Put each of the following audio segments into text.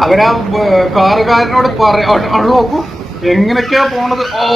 അവരാ കാറുകാരനോട് പറ അവിടെ അവിടെ നോക്കൂ എങ്ങനെയൊക്കെയാ പോണത്? ഓ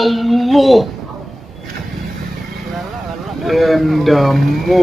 എന്റെ അമ്മോ!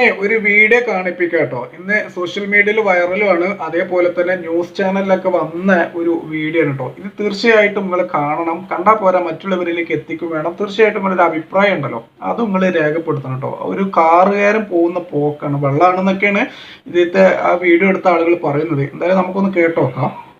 ഏ ഒരു വീഡിയോ കാണിപ്പിക്കാം കേട്ടോ. ഇന്ന് സോഷ്യൽ മീഡിയയിൽ വൈറലുമാണ്. അതേപോലെ തന്നെ ന്യൂസ് ചാനലിലൊക്കെ വന്ന ഒരു വീഡിയോ ആണ് കേട്ടോ. ഇത് തീർച്ചയായിട്ടും നിങ്ങൾ കാണണം. കണ്ടാൽ പോരാ മറ്റുള്ളവരിലേക്ക് എത്തിക്കും വേണം. തീർച്ചയായിട്ടും നിങ്ങളുടെ അഭിപ്രായം ഉണ്ടല്ലോ. അത് നിങ്ങൾ രേഖപ്പെടുത്തണം കേട്ടോ. ഒരു കാറുകാരൻ പോകുന്ന പോക്കാണ് വെള്ളമാണെന്നൊക്കെയാണ് ഇതിലത്തെ ആ വീഡിയോ എടുത്ത ആളുകൾ പറയുന്നത്. എന്തായാലും നമുക്കൊന്ന് കേട്ടോക്കാം.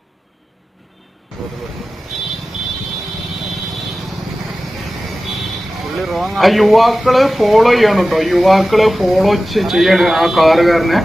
ആ യുവാക്കൾ ഫോളോ ചെയ്യണം കേട്ടോ യുവാക്കൾ ഫോളോ ചെയ്യണം ആ കാറുകാരനെ.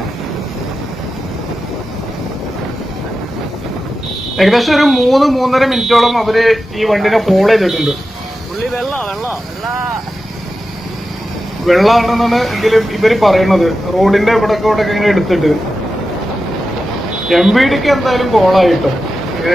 ഏകദേശം ഒരു മൂന്ന് മൂന്നര മിനിറ്റോളം അവർ ഈ വണ്ടിനെ ഫോളോ ചെയ്തിട്ടുണ്ട്. വെള്ളാണെന്നാണ് എങ്കിലും ഇവർ പറയുന്നത് റോഡിന്റെ ഇവിടെ ഇവിടെ ഇങ്ങനെ എടുത്തിട്ട്. എം വി ഡിക്ക് എന്തായാലും കോളായിട്ടോ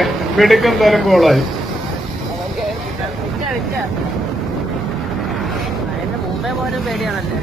എം വി ഡിക്ക് എന്തായാലും കോളായി മുമ്പേ പോലും പേടിയാണല്ലേ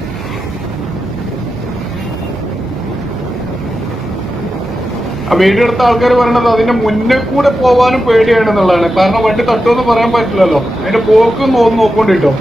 വീഡിയോ എടുത്ത ആൾക്കാർ പറയണത് അതിന്റെ മുന്നേ കൂടെ പോവാനും പേടിയാണെന്നുള്ളതാണ്. കാരണം വണ്ടി തട്ടുമെന്ന് പറയാൻ പറ്റില്ലല്ലോ. അതിന്റെ പോക്ക് നോന്ന് നോക്കൊണ്ടിട്ടോ.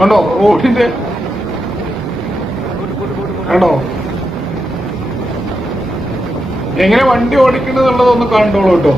കണ്ടോ? റോഡിന്റെ കണ്ടോ? എങ്ങനെ വണ്ടി ഓടിക്കണെന്നുള്ളതൊന്ന് കണ്ടോളൂ കേട്ടോ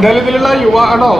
എന്തായാലും ഇതിലുള്ള യുവാ ആണോ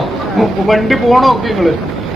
വണ്ടി പോണോ നിങ്ങൾ?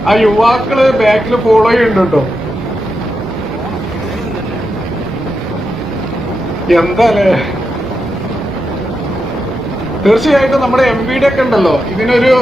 ആ യുവാക്കൾ ബാക്കിൽ ഫോളോ ചെയ്യുന്നുണ്ട് കേട്ടോ. എന്താലേ തീർച്ചയായിട്ടും നമ്മുടെ എം ഡി ഒക്കെ ഉണ്ടല്ലോ. ഇതിനൊരു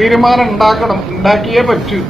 തീരുമാനം ഉണ്ടാക്കണം. ഉണ്ടാക്കിയേ പറ്റൂ.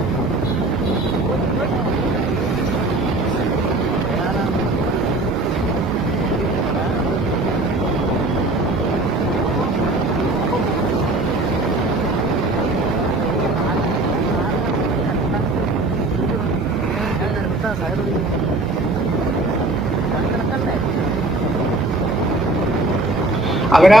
അവരാ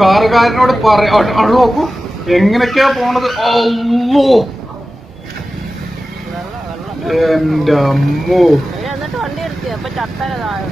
കാറുകാരനോട് പറ അവിടെ അവിടെ നോക്കൂ. എങ്ങനെയൊക്കെയാ പോണത്? ഓ എന്റെ അമ്മോ. എന്നിട്ട് വണ്ടി എടുത്തി അപ്പൊ ചത്തല താഴെ.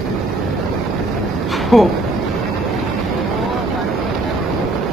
ഹോ.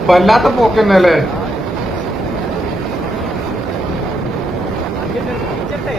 വല്ലാത്ത പോക്കന്നെ അല്ലേ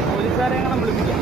പോലീസുകാരെ വിളിപ്പിക്കാം.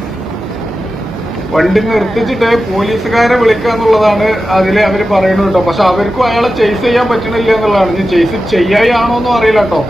വണ്ടി നിർത്തിച്ചിട്ട് പോലീസുകാരെ വിളിക്കുക എന്നുള്ളതാണ് അതിലെ അവർ പറയുന്നത് കേട്ടോ. പക്ഷെ അവർക്കും അയാളെ ചേസ് ചെയ്യാൻ പറ്റണില്ല എന്നുള്ളതാണ്. ഇനി ചേസ് ചെയ്യായാണോ എന്നും അറിയില്ല കേട്ടോ.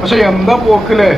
പക്ഷെ എന്താ പോക്കിലേ?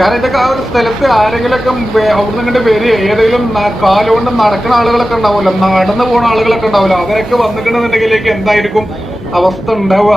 കാരണം ഇതൊക്കെ ആ ഒരു സ്ഥലത്ത് ആരെങ്കിലൊക്കെ അവിടുന്ന് ഇങ്ങോട്ട് വരിക. ഏതെങ്കിലും കാലുകൊണ്ട് നടക്കുന്ന ആളുകളൊക്കെ ഉണ്ടാവുമല്ലോ. നടന്നു പോണ ആളുകളൊക്കെ ഉണ്ടാവുമല്ലോ. അവരൊക്കെ വന്നിട്ടുണ്ടെന്നുണ്ടെങ്കിലേക്ക് എന്തായിരിക്കും അവസ്ഥ ഉണ്ടാവുക?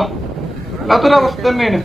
അല്ലാത്തൊരവസ്ഥ തന്നെയാണ്.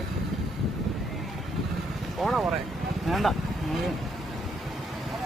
വേണ്ട ആ കിട്ടി കിട്ടി കിട്ടി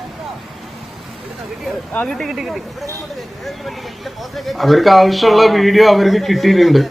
അവർക്ക് ആവശ്യമുള്ള വീഡിയോ അവർക്ക് കിട്ടിയിട്ടുണ്ട്.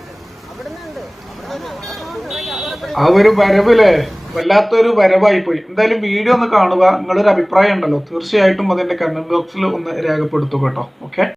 ആ ഒരു വരവില്ലേ വല്ലാത്തൊരു വരവായി പോയി എന്തായാലും വീഡിയോ ഒന്ന് കാണുക. നിങ്ങളൊരു അഭിപ്രായം ഉണ്ടല്ലോ. തീർച്ചയായിട്ടും അതിന്റെ കമന്റ് ബോക്സിൽ ഒന്ന് രേഖപ്പെടുത്തുക കേട്ടോ. ഓക്കെ